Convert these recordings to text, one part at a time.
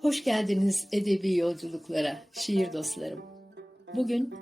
Hoş geldiniz edebi yolculuklara, şiir dostlarım. Bugün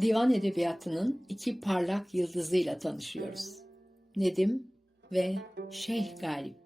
divan edebiyatının iki parlak yıldızıyla tanışıyoruz. Nedim ve Şeyh Galip.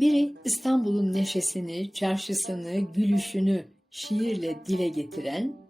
Biri İstanbul'un neşesini, çarşısını, gülüşünü şiirle dile getiren,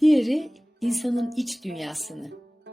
diğeri insanın iç dünyasını,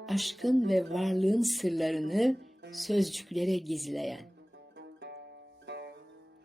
aşkın ve varlığın sırlarını sözcüklere gizleyen.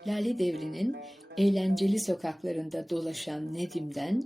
Lale Devri'nin eğlenceli sokaklarında dolaşan Nedim'den,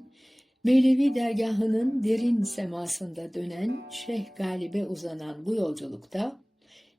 Mevlevi dergahının derin semasında dönen Şeyh Galip'e uzanan bu yolculukta,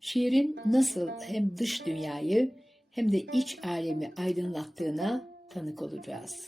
şiirin nasıl hem dış dünyayı hem de iç alemi aydınlattığına tanık olacağız.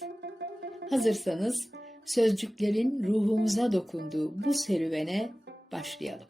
Hazırsanız sözcüklerin ruhumuza dokunduğu bu serüvene başlayalım.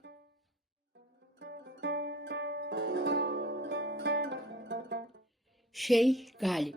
Şeyh Galip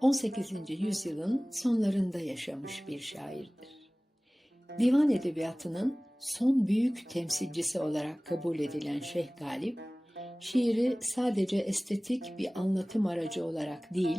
18. yüzyılın sonlarında yaşamış bir şairdir. Divan edebiyatının son büyük temsilcisi olarak kabul edilen Şeyh Galip, şiiri sadece estetik bir anlatım aracı olarak değil,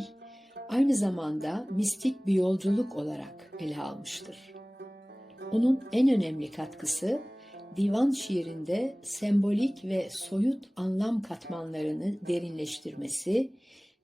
aynı zamanda mistik bir yolculuk olarak ele almıştır. Onun en önemli katkısı divan şiirinde sembolik ve soyut anlam katmanlarını derinleştirmesi,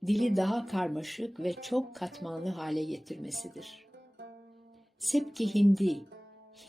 dili daha karmaşık ve çok katmanlı hale getirmesidir. Sepki Hindi,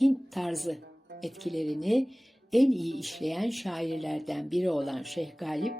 Hint tarzı etkilerini en iyi işleyen şairlerden biri olan Şeyh Galip,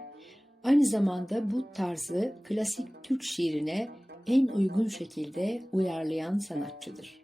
aynı zamanda bu tarzı klasik Türk şiirine en uygun şekilde uyarlayan sanatçıdır.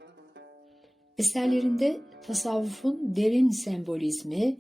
Eserlerinde tasavvufun derin sembolizmi,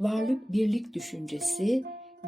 varlık birlik düşüncesi,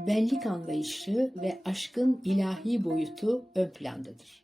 benlik anlayışı ve aşkın ilahi boyutu ön plandadır.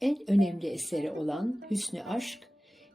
En önemli eseri olan Hüsnü Aşk,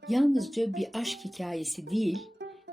yalnızca bir aşk hikayesi değil,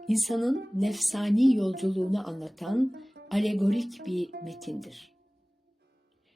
insanın nefsani yolculuğunu anlatan alegorik bir metindir.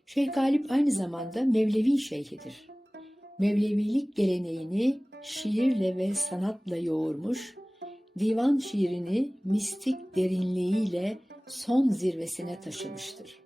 Şeyh Galip aynı zamanda Mevlevi şeyhidir. Mevlevilik geleneğini şiirle ve sanatla yoğurmuş, divan şiirini mistik derinliğiyle son zirvesine taşımıştır.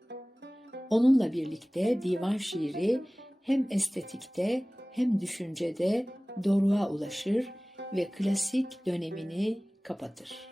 Onunla birlikte divan şiiri hem estetikte hem düşüncede doruğa ulaşır ve klasik dönemini kapatır.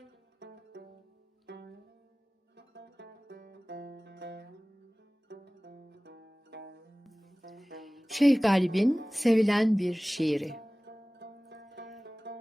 Şeyh Galip'in sevilen bir şiiri.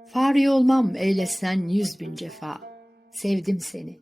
Fari olmam eylesen yüz bin cefa, sevdim seni.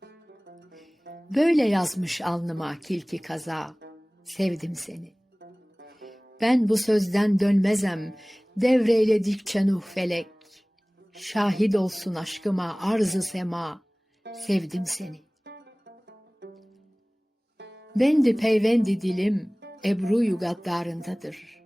Böyle yazmış alnıma kilki kaza, sevdim seni. Ben bu sözden dönmezem, devreyledikçe nuh felek. Şahit olsun aşkıma arzı sema, sevdim seni. Bendi peyvendi dilim, ebruyu gaddarındadır.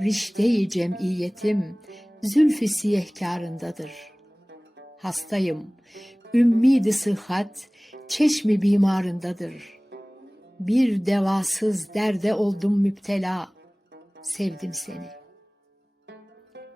Rişteyi cemiyetim, zülfü siyehkarındadır. Hastayım, ümmidi sıhhat, çeşmi bimarındadır. Bir devasız derde oldum müptela, sevdim seni.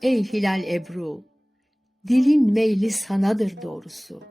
Ey hilal ebru, dilin meyli sanadır doğrusu.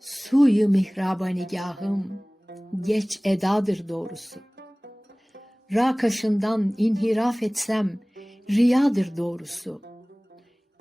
Suyu mihraba nigahım, geç edadır doğrusu. Ra kaşından inhiraf etsem, riyadır doğrusu.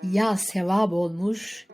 Ya sevap olmuş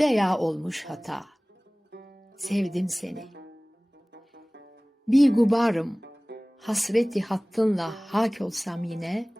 veya olmuş hata. Sevdim seni. Bir gubarım, hasreti hattınla hak olsam yine,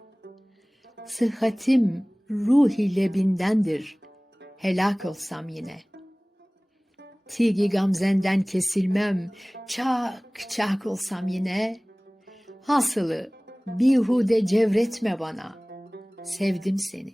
sıhhatim ruhi lebindendir, helak olsam yine. Tigi gamzenden kesilmem, çak çak olsam yine, hasılı bihude cevretme bana.'' sevdim seni.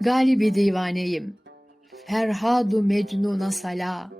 Galibi divaneyim, Ferhadu Mecnun'a sala.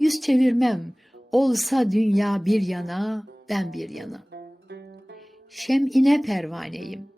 Yüz çevirmem, olsa dünya bir yana, ben bir yana. Şem'ine pervaneyim,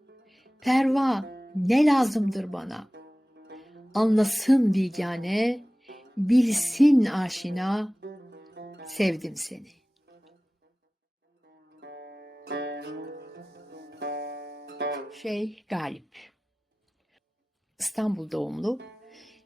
perva ne lazımdır bana? Anlasın bigane, bilsin aşina, sevdim seni. Şeyh Galip İstanbul doğumlu.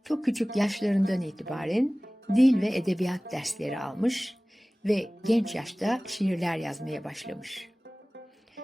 Çok küçük yaşlarından itibaren dil ve edebiyat dersleri almış ve genç yaşta şiirler yazmaya başlamış.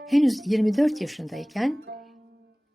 Henüz 24 yaşındayken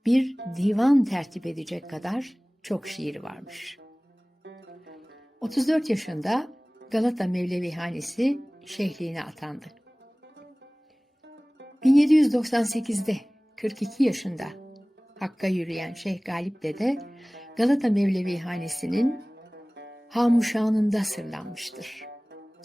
bir divan tertip edecek kadar çok şiiri varmış. 34 yaşında Galata Mevlevihanesi şeyhliğine atandı. 1798'de 42 yaşında Hakk'a yürüyen Şeyh Galip Dede Galata Mevlevihanesi'nin Hamuşan'ında sırlanmıştır.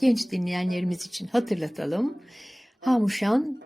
Genç dinleyenlerimiz için hatırlatalım. Hamuşan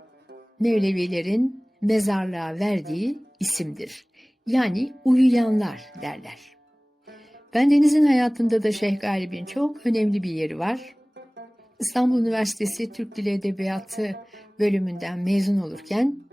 Mevlevilerin mezarlığa verdiği isimdir. Yani uyuyanlar derler. Bendenizin hayatında da Şeyh Galip'in çok önemli bir yeri var. İstanbul Üniversitesi Türk Dili Edebiyatı bölümünden mezun olurken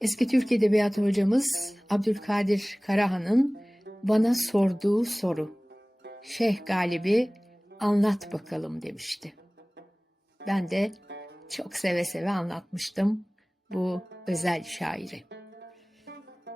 eski Türk Edebiyatı hocamız Abdülkadir Karahan'ın bana sorduğu soru Şeyh Galip'i anlat bakalım demişti. Ben de çok seve seve anlatmıştım bu özel şairi.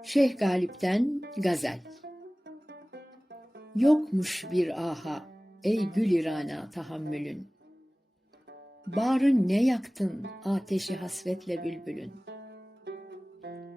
Şeyh Galip'ten Gazel Yokmuş bir aha ey gül irana tahammülün. Bağrın ne yaktın ateşi hasretle bülbülün.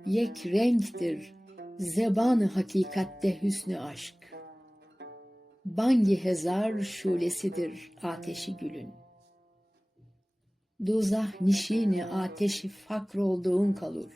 Yek renktir zebanı hakikatte hüsnü aşk. Bangi hezar şulesidir ateşi gülün. Duzah nişini ateşi fakr olduğun kalır.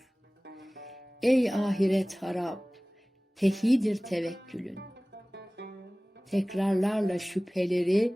Ey ahiret harap, tehidir tevekkülün. Tekrarlarla şüpheleri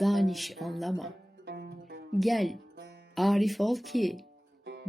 daniş anlama. Gel, arif ol ki,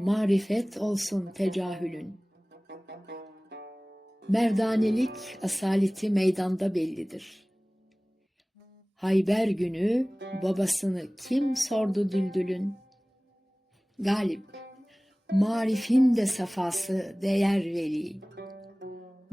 marifet olsun tecahülün. Merdanelik asaleti meydanda bellidir. Hayber günü babasını kim sordu düldülün? Galip, marifin de safası değer veli.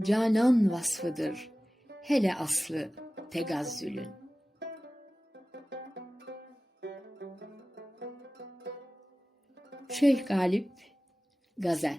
Canan vasfıdır, hele aslı tegazzülün. Şeyh Galip Gazel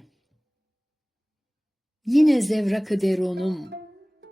Yine zevrakı deronum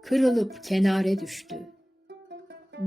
kırılıp kenare düştü.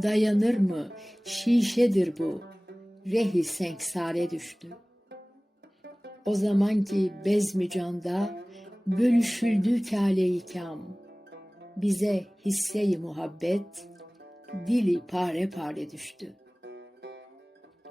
Dayanır mı şişedir bu rehi senksare düştü. O zamanki bezmi canda bölüşüldü kâle-i kam. Bize hisse-i muhabbet dili pare pare düştü.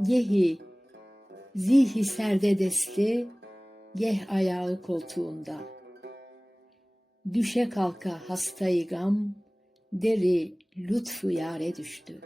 Gehi zihi serde desti, geh ayağı koltuğunda. Düşe kalka hastayı gam, deri lütfu yare düştü.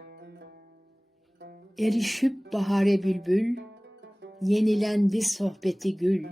Erişip bahare bülbül, yenilendi sohbeti gül.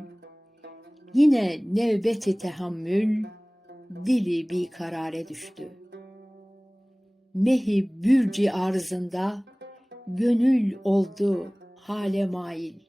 Yine nevbeti tehammül, dili bir karare düştü. Mehi bürci arzında, gönül oldu hale mail.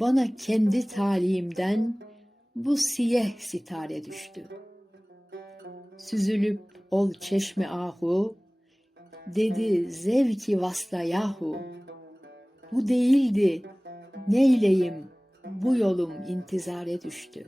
Bana kendi talimden bu siyeh sitare düştü. Süzülüp ol çeşme ahu, dedi zevki vasla yahu. Bu değildi, neyleyim, bu yolum intizare düştü.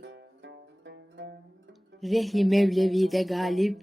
Rehi Mevlevi'de galip,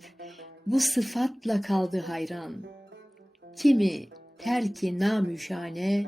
bu sıfatla kaldı hayran. Kimi terki namüşane,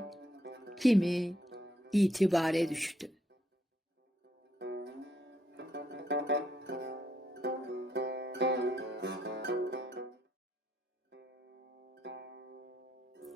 kimi itibare düştü.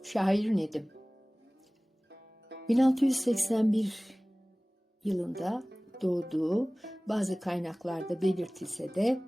Şair Nedim 1681 yılında doğduğu bazı kaynaklarda belirtilse de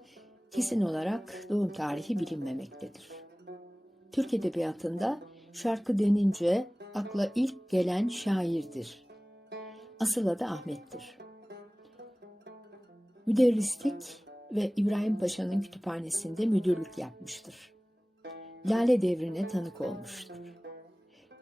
kesin olarak doğum tarihi bilinmemektedir. Türk Edebiyatı'nda şarkı denince akla ilk gelen şairdir. Asıl adı Ahmet'tir. Müderrislik ve İbrahim Paşa'nın kütüphanesinde müdürlük yapmıştır. Lale devrine tanık olmuştur.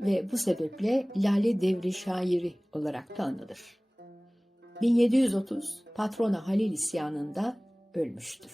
Ve bu sebeple Lale devri şairi olarak da anılır. 1730 Patrona Halil isyanında ölmüştür.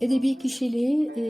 Edebi kişiliği e,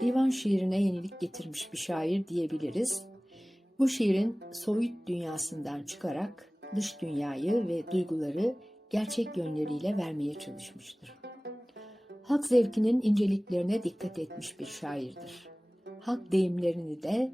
divan şiirine yenilik getirmiş bir şair diyebiliriz. Bu şiirin soyut dünyasından çıkarak dış dünyayı ve duyguları gerçek yönleriyle vermeye çalışmıştır. halk zevkinin inceliklerine dikkat etmiş bir şairdir. Halk deyimlerini de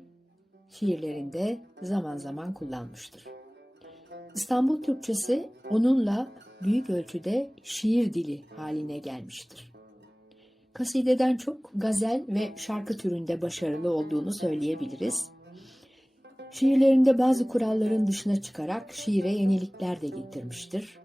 şiirlerinde zaman zaman kullanmıştır. İstanbul Türkçesi onunla büyük ölçüde şiir dili haline gelmiştir. Kasideden çok gazel ve şarkı türünde başarılı olduğunu söyleyebiliriz. Şiirlerinde bazı kuralların dışına çıkarak şiire yenilikler de getirmiştir.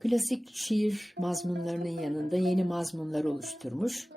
Klasik şiir mazmunlarının yanında yeni mazmunlar oluşturmuş.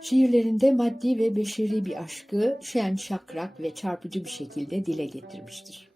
Şiirlerinde maddi ve beşeri bir aşkı şen, şakrak ve çarpıcı bir şekilde dile getirmiştir.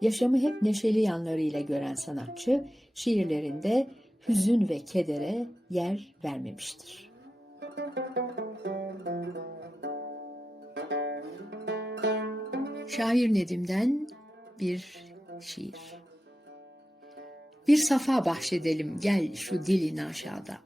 Yaşamı hep neşeli yanlarıyla gören sanatçı, şiirlerinde hüzün ve kedere yer vermemiştir. Şair Nedim'den bir şiir. Bir safa bahşedelim gel şu dilin aşağıda.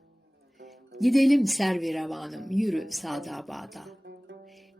Gidelim servi revanım yürü sağda bağda.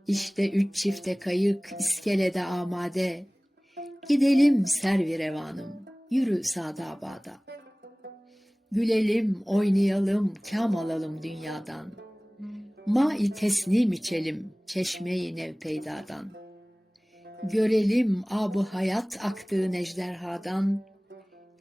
İşte üç çifte kayık iskelede amade. Gidelim servi revanım yürü sağda bağda. Gülelim, oynayalım, kam alalım dünyadan. Ma-i teslim içelim, çeşme-i nevpeydadan. Görelim abu hayat aktığı ejderhadan.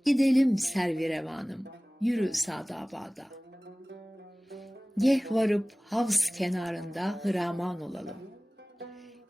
Gidelim servi revanım, yürü sadabada. Geh varıp havz kenarında hıraman olalım.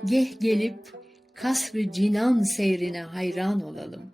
Geh gelip kasrı cinan seyrine hayran olalım.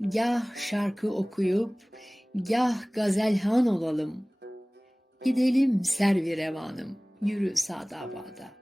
Gah şarkı okuyup gah gazelhan olalım. Gidelim servi revanım, yürü sadabada.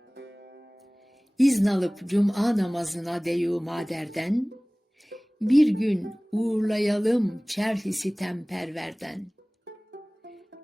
İzn alıp cuma namazına deyu maderden, bir gün uğurlayalım çerhi sitem perverden.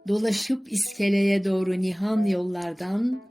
Dolaşıp iskeleye doğru nihan yollardan,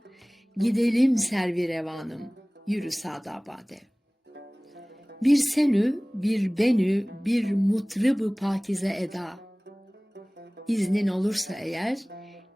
gidelim servi revanım, yürü sadabade. Bir senü, bir benü, bir mutrıbı pakize eda. İznin olursa eğer,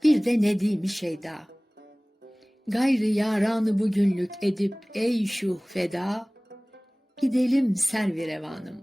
bir de nedimi şeyda. Gayri yaranı bugünlük edip ey şuh feda, gidelim servi revanım,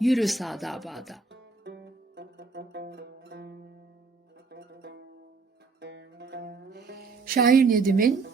yürü sadabada. Şair Nedim'in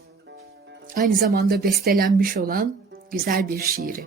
aynı zamanda bestelenmiş olan güzel bir şiiri.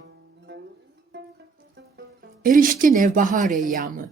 Erişti nevbahar eyyamı,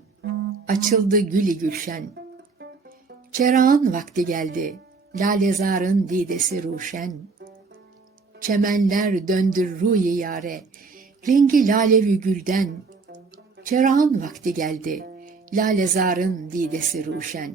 açıldı gülü gülşen. Çerağın vakti geldi, lalezarın didesi ruşen. Çemenler döndür ruyi yare, rengi lalevi gülden. Çerağın vakti geldi, lalezarın didesi ruşen.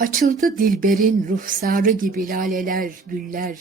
Açıldı dilberin ruhsarı gibi laleler, güller.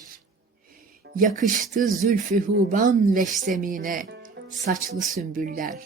Yakıştı zülfü huban veşsemine, saçlı sümbüller.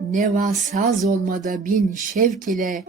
Neva saz olmada bin şevk ile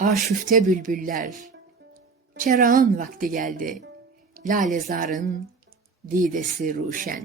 aşüfte bülbüller. Çerağın vakti geldi, lalezarın didesi ruşen.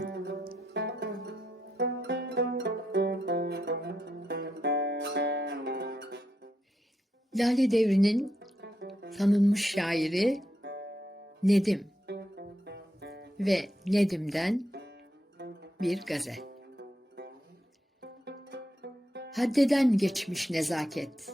Lale devrinin tanınmış şairi Nedim ve Nedim'den bir gazel. Haddeden geçmiş nezaket,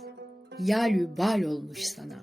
yalü bal olmuş sana.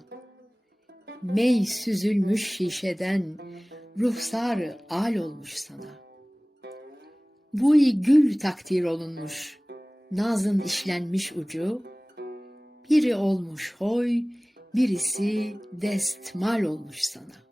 Mey süzülmüş şişeden, ruhsarı al olmuş sana. Buy gül takdir olunmuş, nazın işlenmiş ucu, biri olmuş hoy, birisi destmal olmuş sana.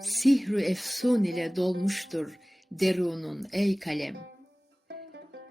Sihru efsun ile dolmuştur derunun ey kalem.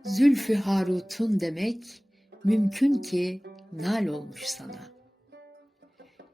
Zülfü Harut'un demek mümkün ki nal olmuş sana.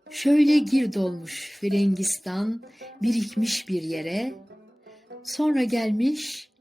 Şöyle gir dolmuş Frengistan birikmiş bir yere, sonra gelmiş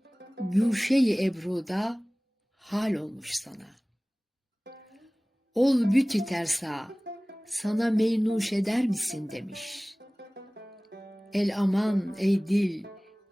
Gülşe-i Ebru'da hal olmuş sana. Ol bütü tersa, sana meynuş eder misin demiş. El aman ey dil,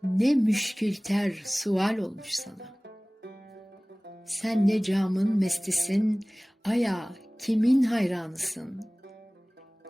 ne müşkül ter sual olmuş sana. Sen ne camın mestisin, aya kimin hayranısın?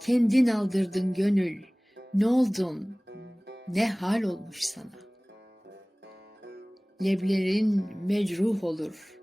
Kendin aldırdın gönül, ne oldun, ne hal olmuş sana? Leblerin mecruh olur,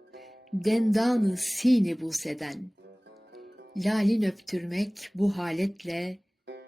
dendanı sini buseden. lalin öptürmek bu haletle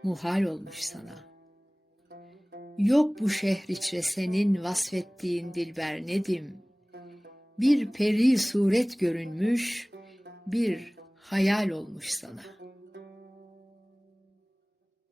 muhal olmuş sana. Yok bu şehir içre senin vasfettiğin dilber nedim. Bir peri suret görünmüş, bir hayal olmuş sana.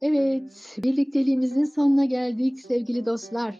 Evet, birlikteliğimizin sonuna geldik sevgili dostlar.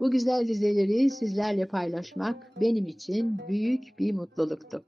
Bu güzel dizeleri sizlerle paylaşmak benim için büyük bir mutluluktu.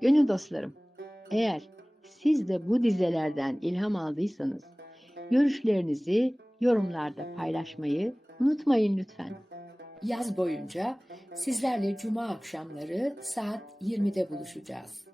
Gönül dostlarım, eğer siz de bu dizelerden ilham aldıysanız, görüşlerinizi yorumlarda paylaşmayı unutmayın lütfen. Yaz boyunca sizlerle cuma akşamları saat 20'de buluşacağız.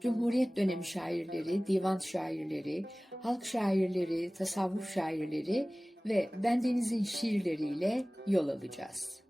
Cumhuriyet dönemi şairleri, divan şairleri, halk şairleri, tasavvuf şairleri ve bendenizin şiirleriyle yol alacağız.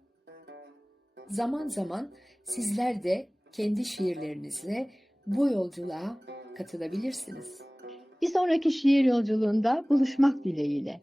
Zaman zaman sizler de kendi şiirlerinizle bu yolculuğa katılabilirsiniz. Bir sonraki şiir yolculuğunda buluşmak dileğiyle.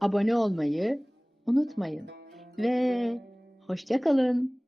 Abone olmayı unutmayın ve hoşça kalın.